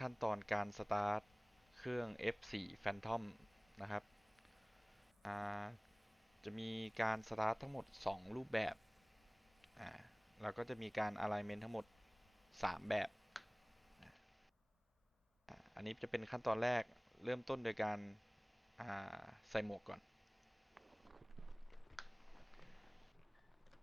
ขั้นตอนการสตาร์ทเครื่อง F4 Phantom นะครับ จะมีการสตาร์ททั้งหมด 2 รูปแบบอ่าแล้วก็จะมีการ alignment ทั้งหมด 3 แบบ อันนี้จะเป็นขั้นตอนแรกเริ่มต้นโดยการาใส่หมวกก่อน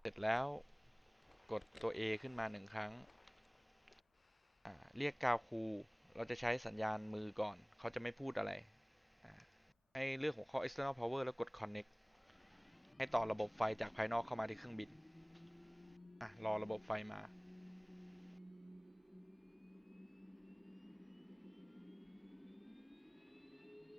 เสร็จแล้วกดตัว A ขึ้นมาหนึ่งครั้ง เรียกกาวคู เราจะใช้สัญญาณมือก่อน เขาจะไม่พูดอะไร ให้เลือกหัวข้อ external power แล้วกด connect ให้ต่อระบบไฟจากภายนอกเข้ามาที่เครื่องบินอะรอระบบไฟมา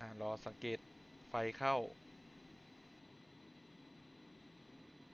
อ่ารอสังเกตไฟเข้า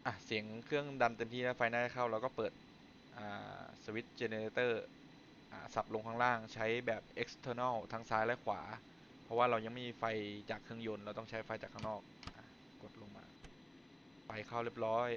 อะเสียงเครื่องดันเต็มที่แล้วไฟน่าจะเข้า แล้วก็เปิดอ่าสวิตช์เจเนเรเตอร์อ่าสับลงข้างล่างใช้แบบ external ทั้งซ้ายและขวา เพราะว่าเรายังไม่มีไฟจากเครื่องยนต์ เราต้องใช้ไฟจากข้างนอกอะกดลงมาไฟเข้าเรียบร้อย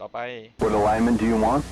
ต่อไป What alignment do you want?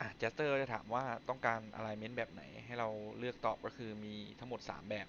อะ Jaster จะถามว่าต้องการ alignment แบบไหนให้เราเลือกตอบก็คือมีทั้งหมด 3 แบบ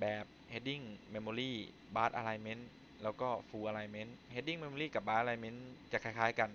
แบบ heading memory bar alignment แล้วก็ full alignment heading memory กับ bar alignment จะคล้ายๆกัน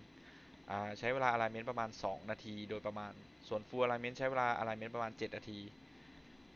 อ่าใช้เวลา alignment ประมาณ 2 นาที โดยประมาณ ส่วน full alignment ใช้เวลา alignment ประมาณ 7 นาที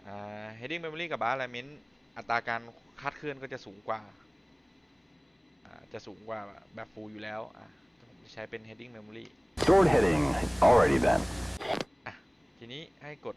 อ่า heading memory กับ bar alignment อัตราการคลาดเคลื่อนก็จะสูงกว่าอ่า จะสูงกว่าแบบ full อยู่แล้วอะผมจะใช้เป็น heading memory Stored heading. Alrighty then. ทีนี้ให้กด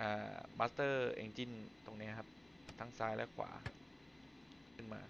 อ่า Master Engine ตรงนี้ครับ ทั้งซ้ายและขวา ขึ้นมา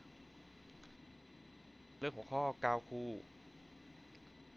เลือกหัวข้อกาวคู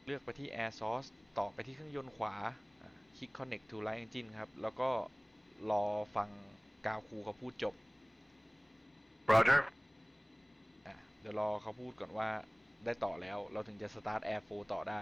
เลือกไปที่ Air Source ต่อไปที่เครื่องยนต์ขวาอ่าคลิก Connect to Light Engine ครับ แล้วก็รอฟังกาวคูเขาพูดจบ Roger. อะเดี๋ยวรอเขาพูดก่อนว่าได้ต่อแล้ว เราถึงจะ Start Air 4ต่อได้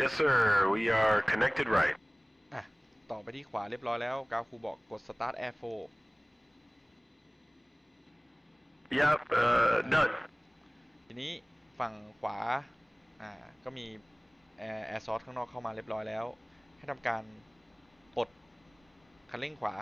Yes, sir. We are connected right. อะต่อไปที่ขวาเรียบร้อยแล้ว กาวคูบอกกด Start Air 4 Yep. Uh, done. ทีนี้ฝั่งขวา อ่า ก็มีแอร์แอร์ซอสข้างนอกเข้ามาเรียบร้อยแล้ว ให้ทำการปลดคันเร่งขวา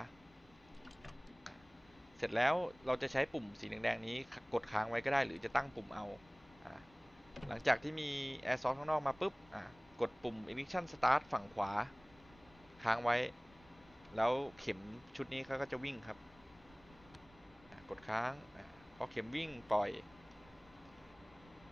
เสร็จแล้วเราจะใช้ปุ่มสีแดงๆนี้กดค้างไว้ก็ได้ หรือจะตั้งปุ่มเอา อ่า หลังจากที่มีแอร์ซอสข้างนอกมาปุ๊บ อ่า กดปุ่ม ignition start ฝั่งขวา ค้างไว้ แล้วเข็มชุดนี้เขาก็จะวิ่งครับ กดค้าง อะ พอเข็มวิ่งปล่อย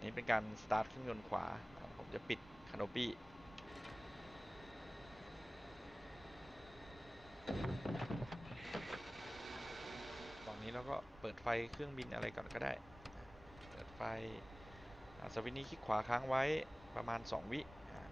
นี่เป็นการสตาร์ทเครื่องยนต์ขวา ผมจะปิดคาน o ปี้ตอนนี้เราก็เปิดไฟเครื่องบินอะไรก่อนก็ได้ เปิดไฟสวิตช์นี้คลิกขวาค้างไว้ประมาณ 2 วิ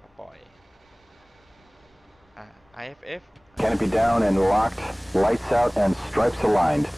ก็ปล่อยอ่า IFF Canopy down and locked. Lights out and stripes aligned.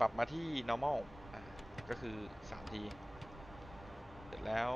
ปรับมาที่ normal อ่าก็คือ 3 ที เสร็จแล้ว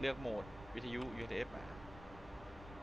เลือกโหมดวิทยุ UHF อะ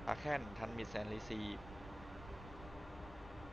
พาแคนทันมิดแซนรีซี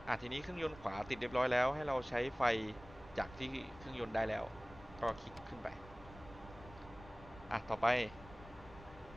อะทีนี้เครื่องยนต์ขวาติดเรียบร้อยแล้ว ให้เราใช้ไฟจากที่เครื่องยนต์ได้แล้ว ก็คลิกขึ้นไป อะ ต่อไป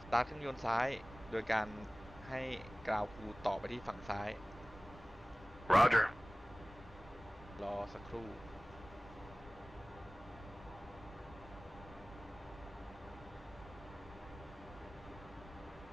สตาร์ทเครื่องยนต์ซ้าย โดยการให้กราวคูต่อไปที่ฝั่งซ้าย Roger. รอสักครู่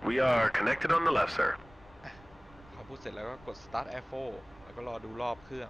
We are connected on the left, sir. เขาพูดเสร็จแล้วก็กด start air 4แล้วก็รอดูรอบเครื่อง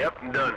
Yep, done.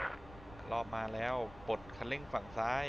รอบมาแล้วปลดคันเร่งฝั่งซ้าย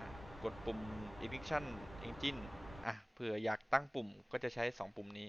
อะกดปุ่ม ignition engine อะเผื่ออยากตั้งปุ่มก็จะใช้ 2 ปุ่มนี้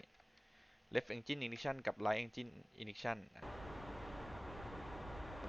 left engine ignition กับ right engine ignition อะ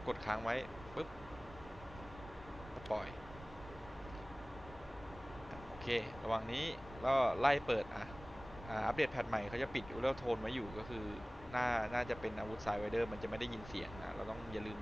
กดค้างไว้ปุ๊บก็ปล่อยอะโอเค ระหว่างนี้ ก็ไล่เปิดอะอัปเดตแพทใหม่เขาจะปิด Ural Tone ไว้อยู่ก็คือน่าน่าจะเป็นอาวุธไซไวเดอร์มันจะไม่ได้ยินเสียงนะเราต้องอย่าลืม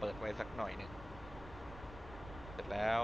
เปิดไว้สักหน่อยหนึ่งเสร็จแล้ว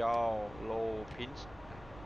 ย่อ low pinch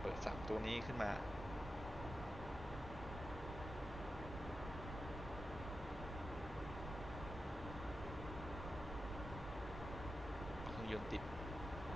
เปิดสามตัวนี้ขึ้นมา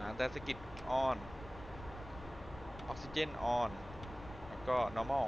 อแต่สกิด on อ ออกซิเจน on แล้วก็ normal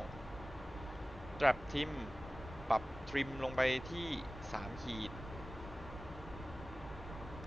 strap trim ปรับ trim ลงไปที่ 3 ขีด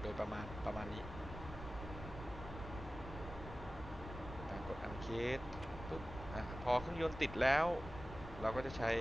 โดยประมาณ ประมาณนี้อ่กด uncase ปุ๊บอะพอเครื่องยนต์ติดแล้ว เราก็จะใช้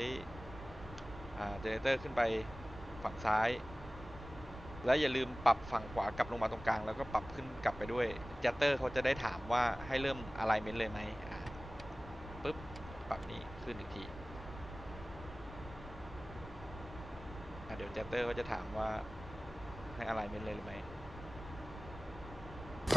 เจเนเตอร์ขึ้นไปฝั่งซ้าย แล้วอย่าลืมปรับฝั่งขวากลับลงมาตรงกลางแล้วก็ปรับขึ้นกลับไปด้วยเจเตอร์เขาจะได้ถามว่าให้เริ่ม alignment เลยไหมอ่าปุ๊บปรับนี้ขึ้นอีกทีอะเดี๋ยวเจเตอร์ก็จะถามว่าให้ alignment เลยหรือไม่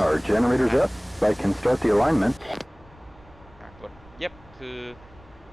Our generator's up. I can start the alignment. อะกดเย็บคือ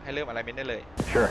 ให้เริ่ม alignment ได้เลย Sure.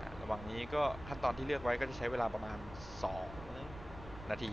อะระหว่างนี้ก็ขั้นตอนที่เลือกไว้ก็จะใช้เวลาประมาณ 2 นาที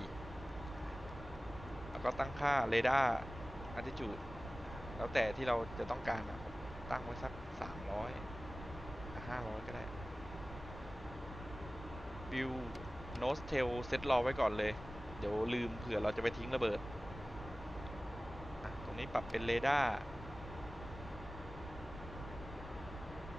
แล้วก็ตั้งค่าเรดาร์ attitude แล้วแต่ที่เราจะต้องการนะตั้งไว้สัก300อะ500ก็ได้ build nose tail set รอไว้ก่อนเลย เดี๋ยวลืมเผื่อเราจะไปทิ้งระเบิด ตรงนี้ปรับเป็นเรดาร์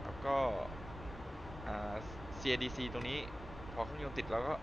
แล้วก็อ่า CADC ตรงนี้ พอเครื่องยนต์ติดเราก็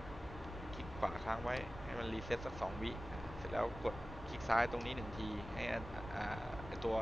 ขวาค้างไว้ให้มันรีเซ็ตสัก2วิเสร็จแล้วกดคลิกซ้ายตรงนี้1ที ให้อ่าอ่าไอ้ตัว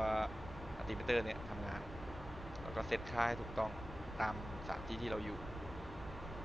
อัติมิเตอร์เนี่ยทำงาน แล้วก็เซตค่าให้ถูกต้องตามสถานที่ที่เราอยู่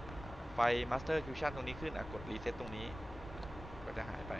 อ่าไฟ Master Fusion ตรงนี้ขึ้นกดรีเซ็ตตรงนี้ ก็จะหายไป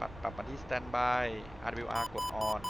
ปรับปรับมาที่ Standby RWR กด On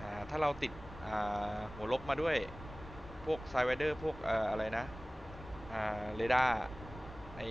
อ่าถ้าเราติดหัวลบมาด้วย พวกไซไวเดอร์พวกอะไรนะเรดาร์ไอ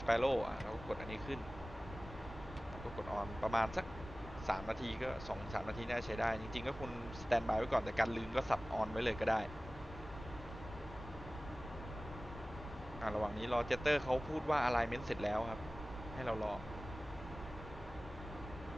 สเปโร่เราก็กดอันนี้ขึ้นแล้วก็กดออนประมาณสัก 3 นาทีก็ 2 3 นาทีน่าใช้ได้ จริง ๆ ก็คุณสแตนบายไว้ก่อนแต่การลืมก็สับออนไว้เลยก็ได้ระหว่างนี้รอเจเตอร์เขาพูดว่า alignment เสร็จแล้วครับ ให้เรารอ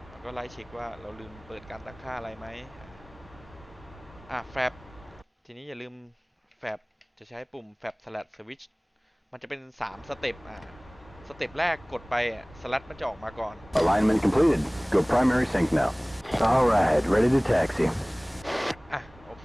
แล้วก็ไล่เช็คว่าเราลืมเปิดการตั้งค่าอะไรไหมอะแฟบทีนี้อย่าลืม ฟบจะใช้ปุ่มแฟบ slash switch มันจะเป็น 3 สเต็ปอะสเต็ปแรกกดไปอะสลัดมันจะออกมาก่อน Alignment completed. Go primary sync now. All right, ready to taxi. อะโอเค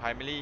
primary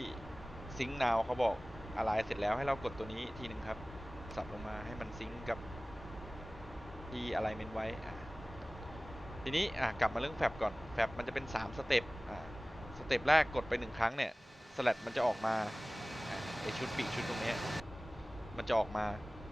sync now เขาบอกอะไรเสร็จแล้วให้เรากดตัวนี้ทีหนึ่งครับ สับลงมาให้มันซิงก์กับที่ alignment ไว้อะทีนี้อะกลับมาเรื่องแฟบก่อนแฟบมันจะเป็น 3 สเต็ปอะสเต็ปแรกกดไปหนึ่งครั้งเนี่ยสลัดมันจะออกมาอะ ไอชุดปีกชุดตรงเนี้ยมันจะออกมา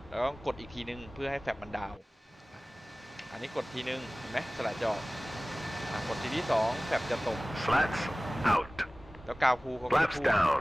แล้วก็กดอีกทีนึงเพื่อให้แฟบมันดาวน์อะอันนี้กดทีนึงเห็นไหมสลัดจะออกอะกดทีที่สองแฟบจะตก Slats out. แล้วกาวคูเขาก็จะ Flaps พูด down.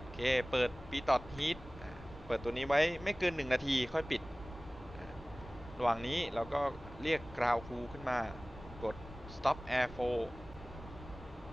โอเค เปิดปีตอดฮีทเปิดตัวนี้ไว้ไม่เกินหนึ่งนาทีค่อยปิดอะระหว่างนี้เราก็เรียกกราวคูขึ้นมากด stop air flow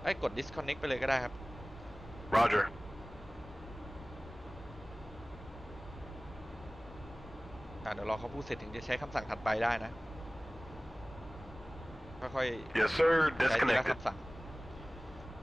ไอ้ยกด disconnect ไปเลยก็ได้ครับ Roger. อะเดี๋ยวรอเขาพูดเสร็จถึงจะใช้คำสั่งถัดไปได้นะ ค่อย Yes, sir. ๆใช้ทีละ Disconnected. คำสั่ง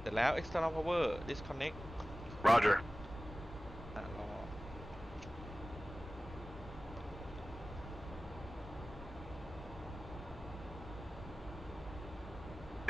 เสร็จแล้ว external power disconnect Roger. อะรอ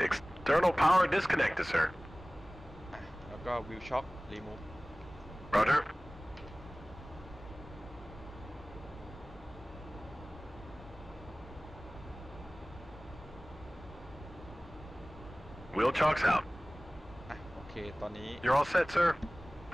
External power disconnected, sir. อะแล้วก็ view shock remove Roger. Wheel chocks out. อะโอเค ตอนนี้ You're all set, sir.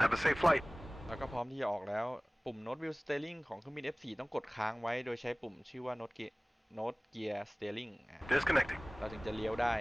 Have a safe flight. แล้วก็พร้อมที่จะออกแล้ว ปุ่ม Note Wheel Steering ของเครื่องบิน F4 ต้องกดค้างไว้ โดยใช้ปุ่มชื่อว่า Note Gear Note Gear Steering อะ Disconnecting. เราถึงจะเลี้ยวได้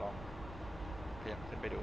ลองขยับขึ้นไปดู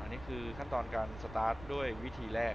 อันนี้คือขั้นตอนการสตาร์ทด้วยวิธีแรก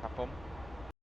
ครับผม